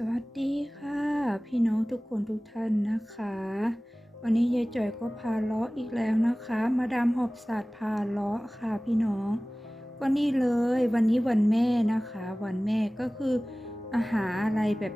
สวัสดีค่ะ พี่น้องทุกคนทุกท่านนะคะ วันนี้ยายจ่อยก็พาลาะอีกแล้วนะคะ มาดามหอบศาสตร์พาลาะค่ะพี่น้อง ก็นี่เลยวันนี้วันแม่นะคะ วันแม่ก็คืออาหารอะไรแบบ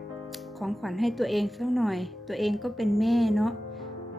ของขวัญให้ตัวเองสักหน่อย ตัวเองก็เป็นแม่เนาะ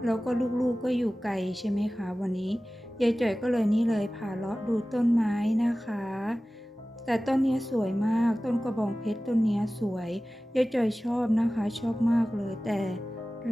แล้วก็ลูกๆก็อยู่ไกลใช่ไหมคะวันนี้ยายจ่อยก็เลยนี่เลยพาลาะดูต้นไม้นะคะ แต่ต้นนี้สวยมาก ต้นกระบองเพชรต้นนี้สวยยายจอยชอบนะคะ ชอบมากเลย แต่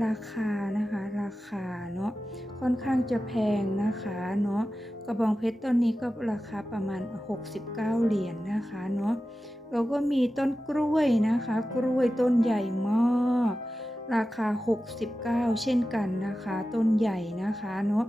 ราคานะคะ ราคาเนาะค่อนข้างจะแพงนะคะเนาะกระบองเพชรต้นนี้ก็ราคาประมาณ 69 เหรียญนนะคะเนาะแล้วก็มีต้นกล้วยนะคะ กล้วยต้นใหญ่มาก ราคา 69 เช่นกันนะคะ ต้นใหญ่นะคะเนาะ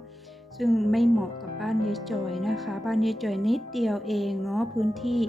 ซึ่งไม่เหมาะกับบ้านยายจอยนะคะ บ้านยายจอยนิดเดียวเองเนาะพื้นที่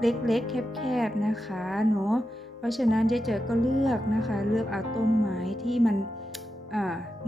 เล็กๆ แคบๆนะคะเนาะเพราะฉะนั้นเจ๊เจอยก็เลือกนะคะ เลือกเอาต้นไม้ที่มัน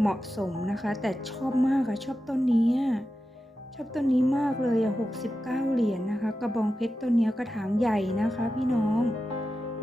เหมาะสมนะคะ แต่ชอบมากอะชอบต้นนี้ชอบต้นนี้มากเลยอะ69 เหรียญนะคะ กระบองเพชรต้นเนี้กระถางใหญ่นะคะ พี่น้อง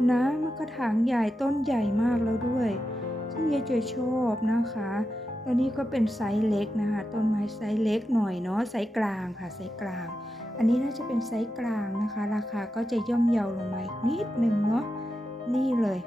นะมันกระถางใหญ่ต้นใหญ่มากแล้วด้วย ซึ่งยายจอยชอบนะคะแล้วนี่ก็เป็นไซส์เล็กนะคะ ต้นไม้ไซส์เล็กหน่อยเนาะไซส์กลางค่ะไซส์กลาง อันนี้น่าจะเป็นไซส์กลางนะคะ ราคาก็จะย่อมเยาลงมาอีกนิดนึงเนาะนี่เลย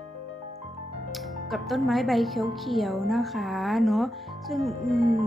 กับต้นไม้ใบเขียวๆนะคะเนาะซึ่ง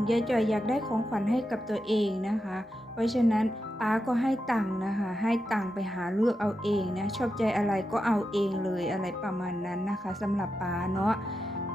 ยายจอยอยากได้ของขวัญให้กับตัวเองนะคะ เพราะฉะนั้นป้าก็ให้ตังค์นะคะ ให้ตังค์ไปหาเลือกเอาเองนะชอบใจอะไรก็เอาเองเลยอะไรประมาณนั้นนะคะสำหรับป้าเนาะ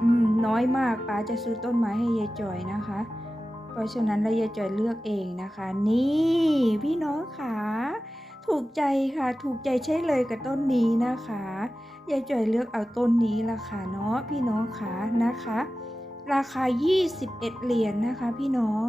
อืมน้อยมากป้าจะซื้อต้นไม้ให้ยายจ่อยนะคะ เพราะฉะนั้นแล้วยายจ่อยเลือกเองนะคะ นี่พี่น้องค่ะถูกใจค่ะ ถูกใจใช่เลยกับต้นนี้นะคะยายจ่อยเลือกเอาต้นนี้ละค่ะเนาะพี่น้องค่ะนะคะ ราคา 21 เหรียญนนะคะ พี่น้อง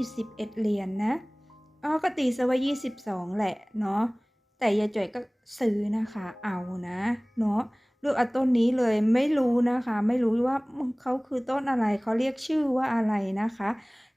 21 เหรียญนนะอ๋อก็ตีซะว่า22 แหละเนาะแต่ยายจ่อยก็ซื้อนะคะ เอานะ เนาะ เลือกเอาต้นนี้เลยไม่รู้นะคะ ไม่รู้ว่าเขาคือต้นอะไรเขาเรียกชื่อว่าอะไรนะคะ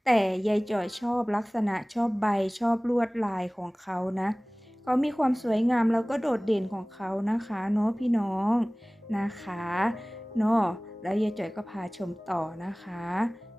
แต่ยายจ่อยชอบลักษณะชอบใบชอบลวดลายของเขานะเขามีความสวยงามแล้วก็โดดเด่นของเขานะคะเนาะพี่น้องนะคะเนาะแล้วยายจ่อยก็พาชมต่อนะคะ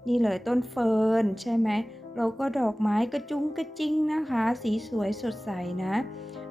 นี่เลยต้นเฟิร์นใช่ไหมแล้วก็ดอกไม้กระจุงกระจิงนะคะ สีสวยสดใสนะ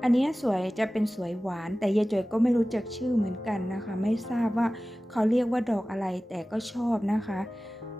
อันนี้สวยจะเป็นสวยหวาน แต่ยายจอยก็ไม่รู้จักชื่อเหมือนกันนะคะ ไม่ทราบว่าเขาเรียกว่าดอกอะไรแต่ก็ชอบนะคะ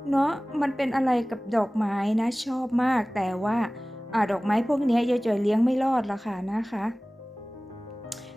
เนาะมันเป็นอะไรกับดอกไม้นะชอบมาก แต่ว่าอดอกไม้พวกนี้ยยายจอยเลี้ยงไม่รอดละค่ะนะคะ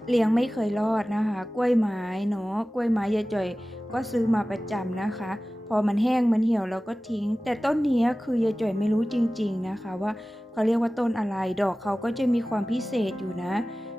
เลี้ยงไม่เคยรอดนะคะ กล้วยไม้เนาะกล้วยไม้ยายจอยก็ซื้อมาประจำนะคะ พอมันแห้งมันเหี่ยวเราก็ทิ้ง แต่ต้นเนี้ยคือยายจ่อยไม่รู้จริง ๆนะคะ ว่าเขาเรียกว่าต้นอะไร ดอกเขาก็จะมีความพิเศษอยู่นะ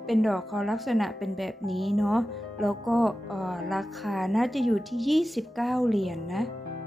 เป็นดอกเขาลักษณะเป็นแบบนี้เนาะ แล้วก็เออราคาน่าจะอยู่ที่ 29 เหรียญนนะ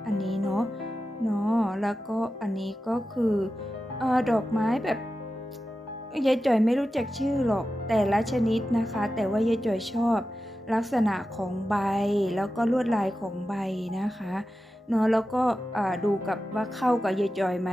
อันนี้เนาะ เนาะ แล้วก็อันนี้ก็คืออดอกไม้แบบ ยายจ่อยไม่รู้จักชื่อหรอก แต่ละชนิดนะคะ แต่ว่ายายจ่อยชอบลักษณะของใบ แล้วก็ลวดลายของใบนะคะเนาะแล้วก็ดูกับว่าเข้ากับยายจ่อยไหม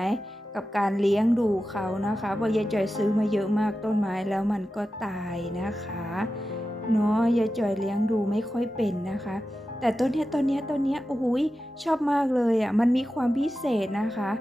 กับการเลี้ยงดูเขานะคะเพราะยายจ่อยซื้อมาเยอะมากต้นไม้แล้วมันก็ตายนะคะเนาะยายจ่อยเลี้ยงดูไม่ค่อยเป็นนะคะ แต่ต้นเนี้ยต้นเนี้ยต้นเนี้ยโอ้โหชอบมากเลยอะมันมีความพิเศษนะคะ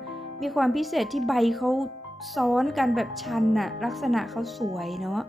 มีความพิเศษที่ใบเขา ซ้อนกันแบบชันน่ะลักษณะเขาสวยเนาะ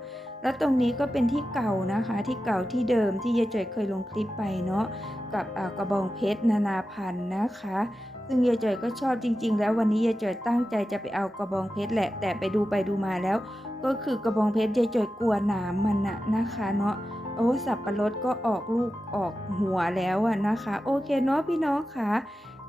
แล้วตรงนี้ก็เป็นที่เก่านะคะ ที่เก่าที่เดิมที่ยายจ่อยเคยลงคลิปไปเนาะกับกระบองเพชรนานาพันธ์นะคะ ซึ่งยายจ่อยก็ชอบจริง ๆ แล้ววันนี้ยายจ่อยตั้งใจจะไปเอากระบองเพชรแหละ แต่ไปดูไปดูมาแล้ว ก็คือกระบองเพชรยายจ่อยกลัวหนามมันน่ะนะคะเนาะโอ้สับปะรดก็ออกลูกออกหัวแล้วอะนะคะ โอเคเนาะพี่น้องค่ะ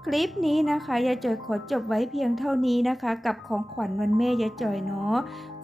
คลิปนี้นะคะยายจอยขอจบไว้เพียงเท่านี้นะคะ กับของขวัญวันแม่ยายจอยเนาะ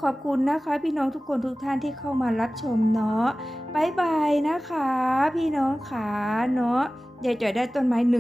ขอบคุณนะคะ พี่น้องทุกคนทุกท่านที่เข้ามารับชมเนาะบายบายนะคะ พี่น้องขาเนาะยายจอยได้ต้นไม้หนึ่ง